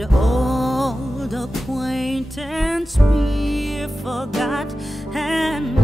Would old acquaintance be forgot and